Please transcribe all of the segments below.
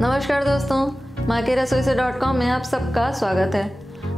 नमस्कार दोस्तों, माँ के रसोई से डॉट कॉम में आप सबका स्वागत है।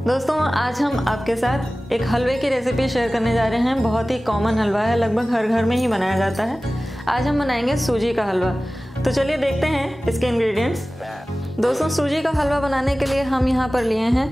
दोस्तों, आज हम आपके साथ एक हलवे की रेसिपी शेयर करने जा रहे हैं। बहुत ही कॉमन हलवा है, लगभग हर घर में ही बनाया जाता है। आज हम बनाएँगे सूजी का हलवा। तो चलिए देखते हैं इसके इंग्रेडिएंट्स दोस्तों, सूजी का हलवा बनाने के लिए हम यहाँ पर लिए हैं।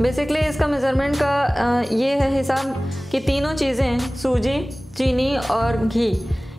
बेसिकली इसका मेज़रमेंट का ये है हिसाब कि तीनों चीज़ें, सूजी, चीनी और घी,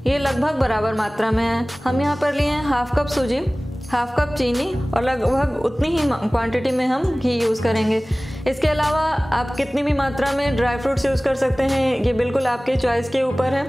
ये लगभग बराबर मात्रा में है। हम यहाँ पर लिए हैं हाफ़ कप सूजी। हाफ़ कप चीनी और लगभग उतनी ही क्वांटिटी में हम घी यूज़ करेंगे। इसके अलावा आप कितनी भी मात्रा में ड्राई फ्रूट्स यूज़ कर सकते हैं, ये बिल्कुल आपके चॉइस के ऊपर है।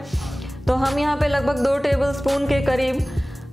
तो हम यहाँ पे लगभग दो टेबल स्पून के करीब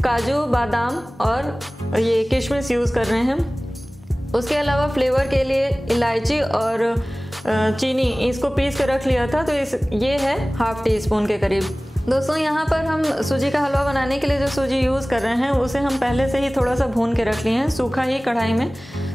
काजू, बादाम और ये किशमिश यूज़ कर रहे हैं। उसके अलावा फ्लेवर के लिए इलायची और चीनी, इसको पीस कर रख लिया था तो इस, ये है हाफ़ टी स्पून के करीब। दोस्तों, यहाँ पर हम सूजी का हलवा बनाने के लिए जो सूजी यूज़ कर रहे हैं, उसे हम पहले से ही थोड़ा सा भून के रख लिए हैं। सूखा ही कढ़ाई में।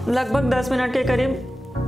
लगभग 10 मिनट के करीब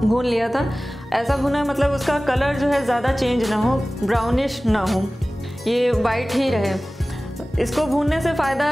भून लिया था। ऐसा भुना मतलब उसका कलर जो है ज़्यादा चेंज ना हो ब्राउनिश ना हो। ये वाइट ही रहे। इसको भूनने से फ़ायदा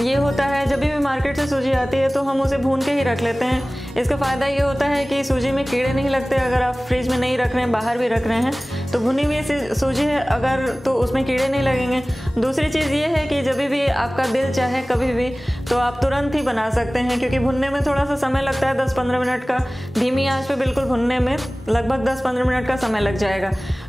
ये होता है, जब भी मार्केट से सूजी आती है तो हम उसे भून के ही रख लेते हैं। इसका फ़ायदा ये होता है कि सूजी में कीड़े नहीं लगते, अगर आप फ्रिज में नहीं रख रहे हैं, बाहर भी रख रहे हैं तो भुनी हुई सूजी है, अगर तो उसमें कीड़े नहीं लगेंगे। दूसरी चीज़ ये है कि जब भी आपका दिल चाहे कभी भी तो आप तुरंत ही बना सकते हैं, क्योंकि भुनने में थोड़ा सा समय लगता है, दस पंद्रह मिनट का। धीमी आँच पर बिल्कुल भुनने में लगभग दस पंद्रह मिनट का समय लग जाएगा।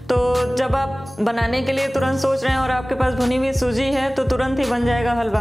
तो जब आप बनाने के लिए तुरंत सोच रहे हैं और आपके पास भुनी हुई सूजी है तो तुरंत ही बन जाएगा हलवा।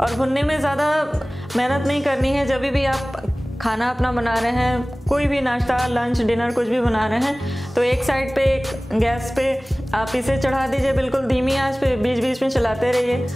और भुनने में ज़्यादा मेहनत नहीं करनी है, जब भी आप खाना अपना बना रहे हैं, कोई भी नाश्ता लंच डिनर कुछ भी बना रहे हैं तो एक साइड पे, एक गैस पे आप इसे चढ़ा दीजिए बिल्कुल धीमी आँच पे बीच बीच में चलाते रहिए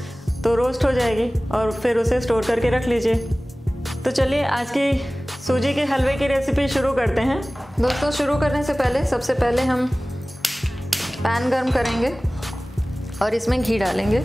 तो रोस्ट हो जाएगी और फिर उसे स्टोर करके रख लीजिए। तो चलिए, आज की सूजी के हलवे की रेसिपी शुरू करते हैं। दोस्तों, शुरू करने से पहले, सबसे पहले हम पैन गर्म करेंगे और इसमें घी डालेंगे।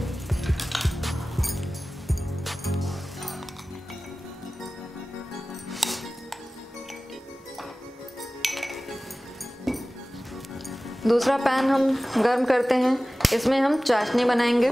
दूसरा पैन हम गर्म करते हैं। इसमें हम चाशनी बनाएँगे।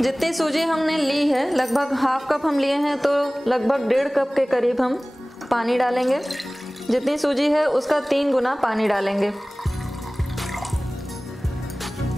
जितनी सूजी हमने ली है, लगभग हाफ़ कप हम लिए हैं तो लगभग डेढ़ कप के करीब हम पानी डालेंगे। जितनी सूजी है, उसका तीन गुना पानी डालेंगे।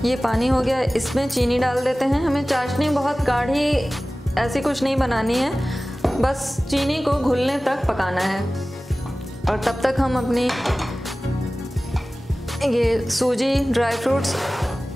ये पानी हो गया, इसमें चीनी डाल देते हैं। हमें चाशनी बहुत गाढ़ी ऐसी कुछ नहीं बनानी है। बस चीनी को घुलने तक पकाना है। और तब तक हम अपनी ये सूजी, ड्राई फ्रूट्स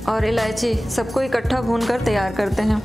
और इलायची सबको इकट्ठा भून कर तैयार करते हैं।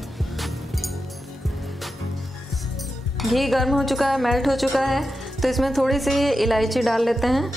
घी गर्म हो चुका है, मेल्ट हो चुका है तो इसमें थोड़ी सी इलायची डाल लेते हैं।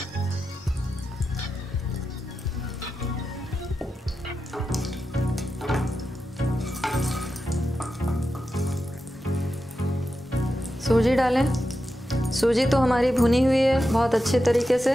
सूजी डालें। सूजी तो हमारी भुनी हुई है बहुत अच्छे तरीके से।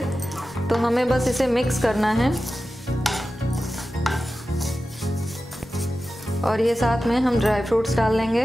तो हमें बस इसे मिक्स करना है। और ये साथ में हम ड्राई फ्रूट्स डाल लेंगे।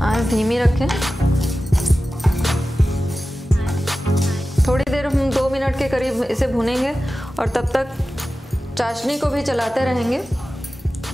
आज धीमी रखें। थोड़ी देर हम दो मिनट के करीब इसे भुनेंगे और तब तक चाशनी को भी चलाते रहेंगे।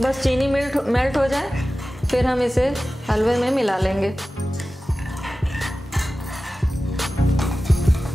बस चीनी मेल्ट मेल्ट हो जाए, फिर हम इसे हलवे में मिला लेंगे।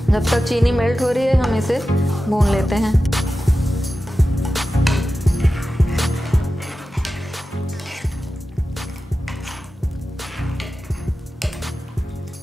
जब तक चीनी मेल्ट हो रही है, हम इसे भून लेते हैं।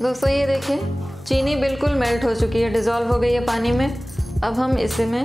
दोस्तों, ये देखिए, चीनी बिल्कुल मेल्ट हो चुकी है डिज़ोल्व हो गई है पानी में। अब हम इसे में,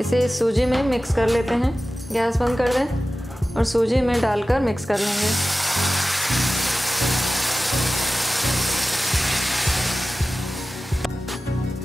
इसे सूजी में मिक्स कर लेते हैं। गैस बंद कर दें और सूजी में डालकर मिक्स कर लेंगे।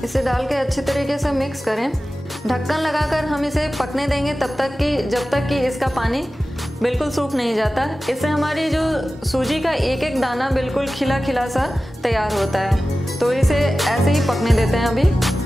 इसे डाल के अच्छे तरीके से मिक्स करें। ढक्कन लगाकर हम इसे पकने देंगे तब तक कि, जब तक कि इसका पानी बिल्कुल सूख नहीं जाता। इससे हमारी जो सूजी का एक एक दाना बिल्कुल खिला खिला सा तैयार होता है। तो इसे ऐसे ही पकने देते हैं अभी।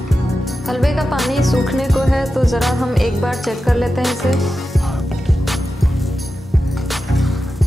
हलवे का पानी सूखने को है तो ज़रा हम एक बार चेक कर लेते हैं इसे।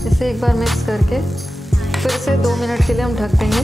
इसे एक बार मिक्स करके, फिर से दो मिनट के लिए हम ढक देंगे।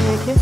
देखिए।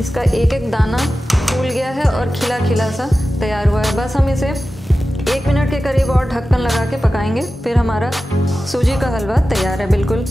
इसका एक एक दाना फूल गया है और खिला खिला सा तैयार हुआ है। बस हम इसे एक मिनट के करीब और ढक्कन लगा के पकाएँगे, फिर हमारा सूजी का हलवा तैयार है, बिल्कुल।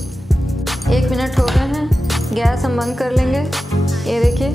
एक मिनट हो गए हैं। गैस हम बंद कर लेंगे। ये देखिए।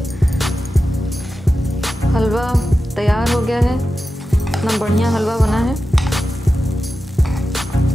हलवा तैयार हो गया है। इतना बढ़िया हलवा बना है।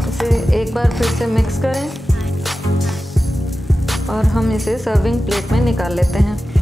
इसे एक बार फिर से मिक्स करें। और हम इसे सर्विंग प्लेट में निकाल लेते हैं।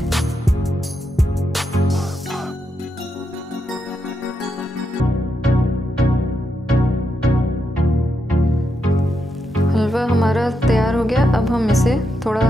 गया। अब हम इसे थोड़ा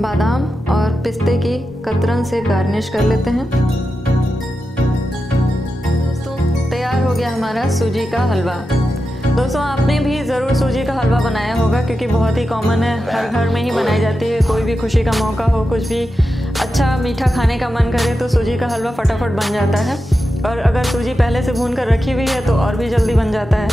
बादाम और पिस्ते की कतरन से गार्निश कर लेते हैं। दोस्तों, तैयार हो गया हमारा सूजी का हलवा। दोस्तों, आपने भी ज़रूर सूजी का हलवा बनाया होगा, क्योंकि बहुत ही कॉमन है। हर घर में ही बनाई जाती है। कोई भी खुशी का मौका हो, कुछ भी अच्छा मीठा खाने का मन करे तो सूजी का हलवा फटाफट बन जाता है। और अगर सूजी पहले से भून कर रखी हुई है तो और भी जल्दी बन जाता है।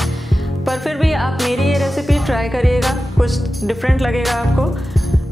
पर फिर भी आप मेरी ये रेसिपी ट्राई करिएगा। कुछ डिफरेंट लगेगा आपको।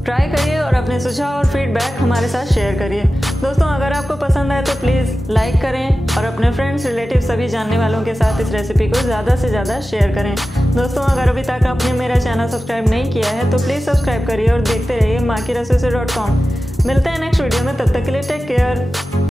ट्राई करिए और अपने सुझाव और फीडबैक हमारे साथ शेयर करिए। दोस्तों, अगर आपको पसंद आए तो प्लीज़ लाइक करें और अपने फ्रेंड्स रिलेटिव सभी जानने वालों के साथ इस रेसिपी को ज़्यादा से ज़्यादा शेयर करें। दोस्तों, अगर अभी तक आपने मेरा चैनल सब्सक्राइब नहीं किया है तो प्लीज़ सब्सक्राइब करिए और देखते रहिए माँ की डॉट कॉम मिलते हैं नेक्स्ट वीडियो में, तब तक के लिए टेक केयर